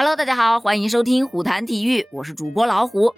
Hello，大家好，欢迎收听虎谈体育，我是主播老虎。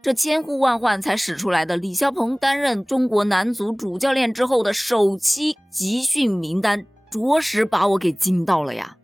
这千呼万唤才使出来的李霄鹏担任中国男足主教练之后的首期集训名单，着实把我给惊到了呀！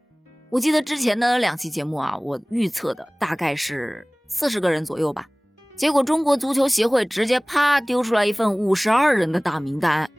我记得之前的两期节目啊，我预测的大概是四十个人左右吧，结果中国足球协会直接啪丢出来一份五十二人的大名单。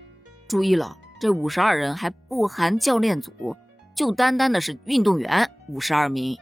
注意了，这五十二人还不含教练组。就单单的是运动员五十二名，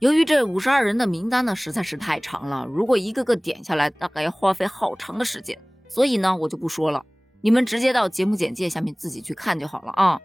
由于这五十二人的名单呢实在是太长了，如果一个个点下来，大概要花费好长的时间，所以呢我就不说了，你们直接到节目简介下面自己去看就好了啊。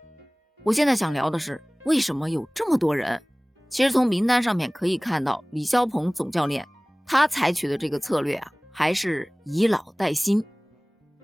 我现在想聊的是为什么有这么多人？其实从名单上面可以看到，李霄鹏总教练他采取的这个策略啊，还是以老带新，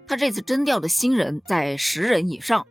他这次征调的新人在十人以上。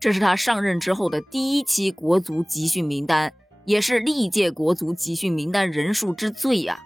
这是他上任之后的第一期国足集训名单，也是历届国足集训名单人数之最呀。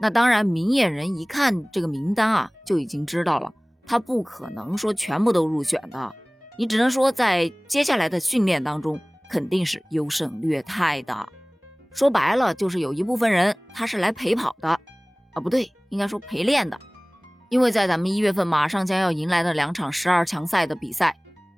那当然，明眼人一看这个名单啊，就已经知道了，他不可能说全部都入选的。你只能说在接下来的训练当中，肯定是优胜劣汰的。说白了，就是有一部分人他是来陪跑的，啊，不对，应该说陪练的，因为在咱们一月份马上将要迎来的两场十二强赛的比赛。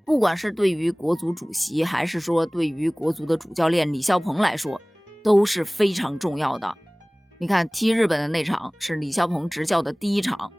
不管是对于国足主席，还是说对于国足的主教练李霄鹏来说，都是非常重要的。你看，踢日本的那场是李霄鹏执教的第一场，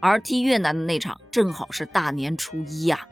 而踢越南的那场正好是大年初一呀。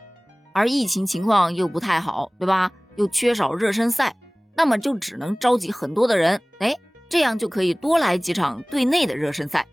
而疫情情况又不太好，对吧？又缺少热身赛，那么就只能召集很多的人，哎，这样就可以多来几场队内的热身赛。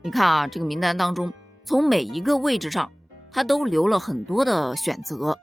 你看啊，这个名单当中，从每一个位置上，他都留了很多的选择。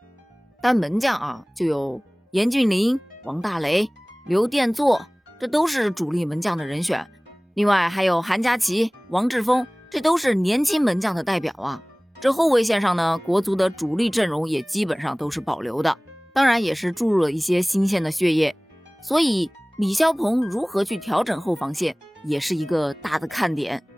单门将啊，就有严俊凌、王大雷、刘殿座，这都是主力门将的人选。另外还有韩佳琪、王志峰，这都是年轻门将的代表啊。这后卫线上呢，国足的主力阵容也基本上都是保留的，当然也是注入了一些新鲜的血液。所以李霄鹏如何去调整后防线，也是一个大的看点。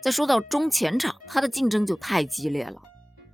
再说到中前场，他的竞争就太激烈了。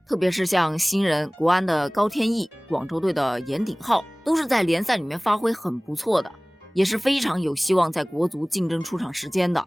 特别是像新人国安的高天意、广州队的严鼎皓，都是在联赛里面发挥很不错的，也是非常有希望在国足竞争出场时间的。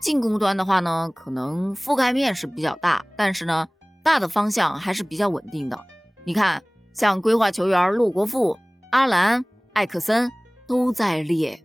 进攻端的话呢，可能覆盖面是比较大，但是呢，大的方向还是比较稳定的。你看，像规划球员陆国富、阿兰、艾克森都在列，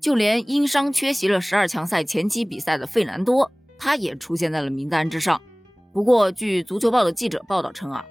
就连因伤缺席了十二强赛前期比赛的费南多，他也出现在了名单之上。不过，据足球报的记者报道称啊，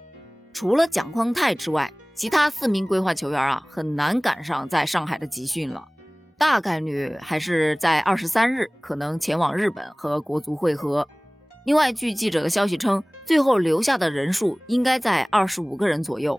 除了蒋匡泰之外，其他四名规划球员啊很难赶上在上海的集训了，大概率还是在二十三日可能前往日本和国足会合。另外，据记者的消息称，最后留下的人数应该在二十五个人左右，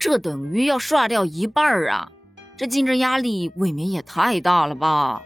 这等于要刷掉一半儿啊！这竞争压力未免也太大了吧？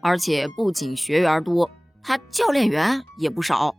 而且不仅学员多，他教练员也不少。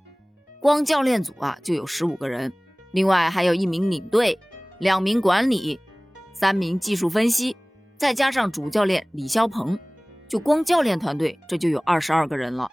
光教练组啊就有十五个人，另外还有一名领队、两名管理、三名技术分析，再加上主教练李霄鹏，就光教练团队这就有二十二个人了。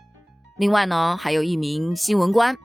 另外呢，还有一名新闻官、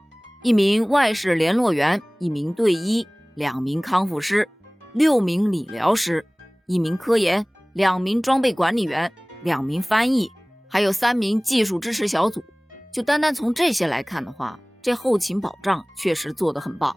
一名外事联络员、一名队医、两名康复师、六名理疗师、一名科研、两名装备管理员、两名翻译，还有三名技术支持小组。就单单从这些来看的话，这后勤保障确实做得很棒，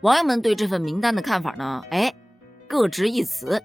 网友们对这份名单的看法呢？哎，各执一词，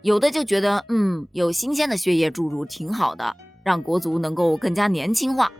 有的就觉得，嗯，有新鲜的血液注入挺好的，让国足能够更加年轻化。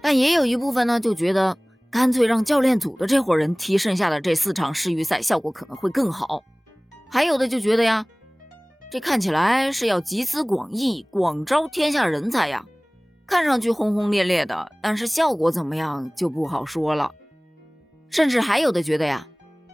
但也有一部分呢，就觉得干脆让教练组的这伙人踢剩下的这四场世预赛，效果可能会更好。还有的就觉得呀，这看起来是要集思广益，广招天下人才呀。看上去轰轰烈烈的，但是效果怎么样就不好说了。甚至还有的觉得呀，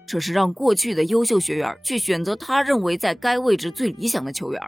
这是让过去的优秀学员去选择他认为在该位置最理想的球员，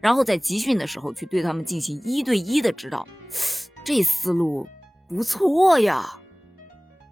然后在集训的时候去对他们进行一对一的指导。这思路不错呀。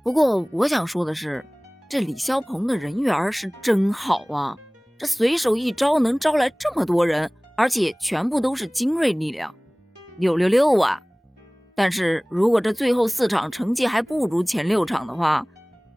不过我想说的是，这李霄鹏的人缘是真好啊，这随手一招能招来这么多人，而且全部都是精锐力量，六六六啊！但是如果这最后四场成绩还不如前六场的话，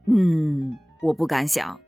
嗯，我不敢想。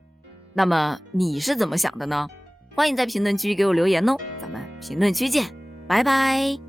那么你是怎么想的呢？欢迎在评论区给我留言哦，咱们评论区见，拜拜。